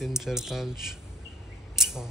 तीन चार पाँच छ।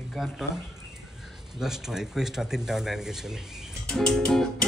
एगारटा एक तीन टाइम लाइन गेल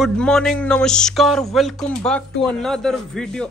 गुड मॉर्निंग नमस्कार welcome back to another video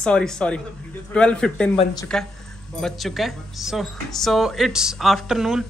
sorry sorry twelve fifteen बन चुका है बच चुका है. So so it's afternoon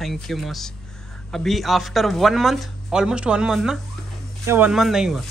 thank you मोस अभी after one month almost one month ना? या वन मंथ नहीं हुआ?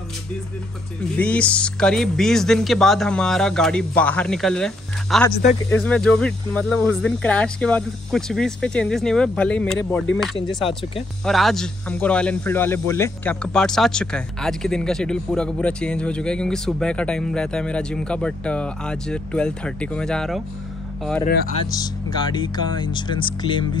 बीस करीब बीस दिन के बाद हमारा गाड़ी बाहर निकल रहा है। आज तक इसमें जो भी मतलब उस दिन क्रैश के बाद कुछ भी इस पे चेंजेस नहीं हुए, भले ही मेरे बॉडी में चेंजेस आ चुके हैं। और आज हमको रॉयल एनफील्ड वाले बोले कि आपका पार्ट्स आ चुका है। आज के दिन का शेड्यूल पूरा का पूरा चेंज हो चुका है, क्योंकि सुबह का टाइम रहता है मेरा जिम का बट आज ट्वेल्व थर्टी को मैं जा रहा हूँ। और आज गाड़ी का इंश्योरेंस क्लेम भी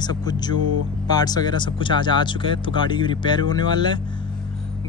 सब कुछ, जो पार्ट्स वगैरह सब कुछ आज आ चुका है तो गाड़ी की रिपेयर होने वाला है।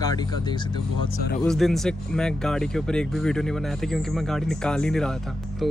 गाड़ी का देख सकते हो, बहुत सारा। उस दिन से मैं गाड़ी के ऊपर एक भी वीडियो नहीं बनाया था क्योंकि मैं गाड़ी निकाल ही नहीं रहा था। तो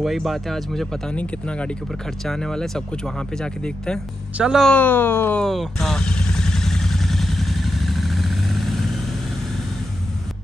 वही बात है, आज मुझे पता नहीं कितना गाड़ी के ऊपर खर्चा आने वाला है, सब कुछ वहाँ पे जाके देखते हैं। चलो! हाँ।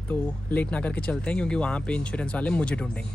तो लेट ना करके चलते हैं क्योंकि वहाँ पे इंश्योरेंस वाले मुझे ढूंढेंगे।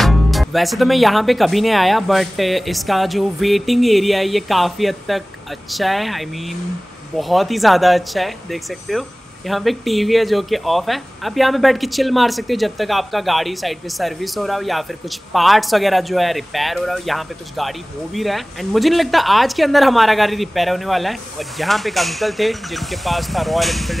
वैसे तो मैं यहाँ पे कभी नहीं आया बट इसका जो वेटिंग एरिया है ये काफ़ी हद तक अच्छा है। आई I मीन mean, बहुत ही ज़्यादा अच्छा है देख सकते हो। यहाँ पे एक टीवी है जो कि ऑफ़ है। आप यहाँ पे बैठ के चिल मार सकते हो जब तक आपका गाड़ी साइड पे सर्विस हो रहा हो या फिर कुछ पार्ट्स वगैरह जो है रिपेयर हो रहा हो। यहाँ पे कुछ गाड़ी हो भी रहा है। एंड मुझे नहीं लगता आज के अंदर हमारा गाड़ी रिपेयर होने वाला है। और यहाँ पे एक अंकल थे जिनके पास था रॉयल एनफील्ड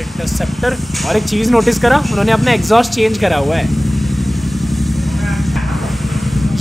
इंटरसेप्टर और एक चीज़ नोटिस करा उन्होंने अपना एग्जॉस्ट चेंज करा हुआ है।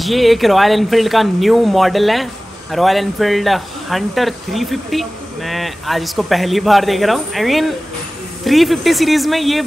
ये एक रॉयल एनफील्ड का न्यू मॉडल है। रॉयल एनफील्ड हंटर 350 मैं आज इसको पहली बार देख रहा हूँ। आई मीन 350 सीरीज़ में ये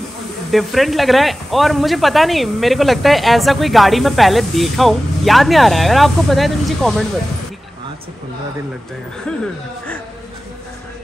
डिफरेंट लग रहा है। और मुझे पता नहीं मेरे को लगता है ऐसा कोई गाड़ी मैं पहले देखा हूँ। याद नहीं आ रहा है। अगर आपको पता है तो नीचे कमेंट करो आज से पंद्रह दिन लग जाएगा।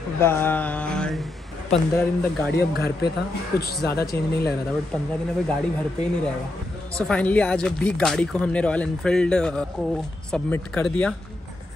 बाय पंद्रह दिन तक गाड़ी अब घर पे था। कुछ ज़्यादा चेंज नहीं लग रहा था बट पंद्रह दिन अभी गाड़ी घर पे ही नहीं रहेगा। सो so फाइनली आज अब भी गाड़ी को हमने रॉयल इनफील्ड को सबमिट कर दिया।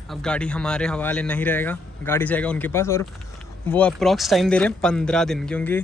अब गाड़ी हमारे हवाले नहीं रहेगा। गाड़ी जाएगा उनके पास और वो अप्रॉक्स टाइम दे रहे हैं पंद्रह दिन, क्योंकि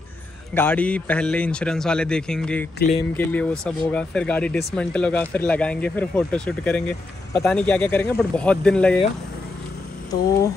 गाड़ी पहले इंश्योरेंस वाले देखेंगे क्लेम के लिए वो सब होगा, फिर गाड़ी डिसमेंटल होगा, फिर लगाएँगे, फिर फ़ोटोशूट करेंगे। पता नहीं क्या क्या करेंगे बट बहुत दिन लगेगा। तो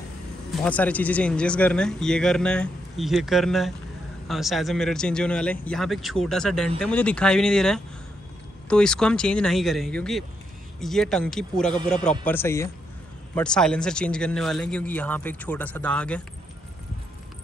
बहुत सारी चीज़ें चेंजेस करना है, ये करना है, ये करना है। हाँ शायद से मिरर चेंज होने वाले यहाँ पे एक छोटा सा डेंट है, मुझे दिखाई भी नहीं दे रहा है। तो इसको हम चेंज नहीं करेंगे क्योंकि ये टंकी पूरा का पूरा प्रॉपर सही है बट साइलेंसर चेंज करने वाले हैं क्योंकि यहाँ पे एक छोटा सा दाग है।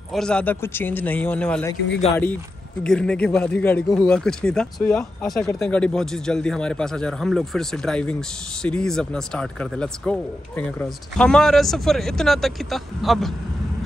और ज़्यादा कुछ चेंज नहीं होने वाला है क्योंकि गाड़ी गिरने के बाद ही गाड़ी को हुआ कुछ नहीं था। सो so, या आशा करते हैं गाड़ी बहुत जल्दी हमारे पास आ जाए और हम लोग फिर से ड्राइविंग सीरीज़ अपना स्टार्ट कर दे। लेट्स गो फिंगर क्रॉस्ड हमारा सफ़र इतना तक ही था अब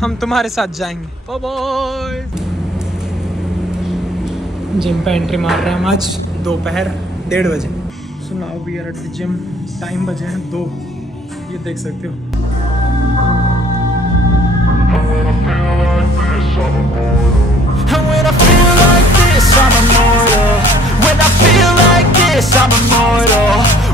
हम तुम्हारे साथ जाएँगे। बाय जिम पे एंट्री मार रहे हैं हम आज दोपहर। डेढ़ बजे। सुनाओ भी एट द जिम टाइम बजे हैं दो। ये देख सकते हो।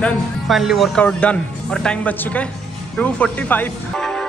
Done. Finally workout done. और time बच चुका है। 2:45.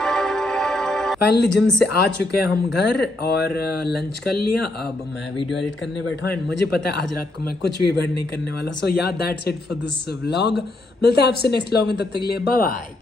फाइनली जिम से आ चुके हैं हम घर और लंच कर लिया। अब मैं वीडियो एडिट करने बैठा हूँ एंड मुझे पता है आज रात को मैं कुछ भी एडिट नहीं करने वाला। So yeah that's it for this vlog मिलता है आपसे नेक्स्ट व्लॉग में, तब तक के लिए बाय बाय